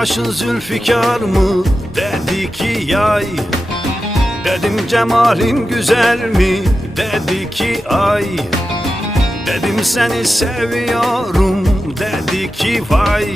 kaşın zülfikar mı? Dedi ki yay Dedim cemalin güzel mi? Dedi ki ay Dedim seni seviyorum Dedi ki vay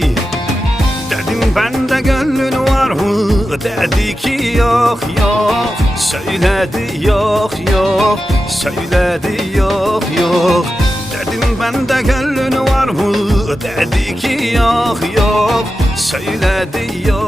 Dedim bende gönlün var mı? Dedi ki yok yok Söyledi yok yok Söyledi yok yok Dedim bende gönlün var mı? Dedi ki yok yok Söyledi yok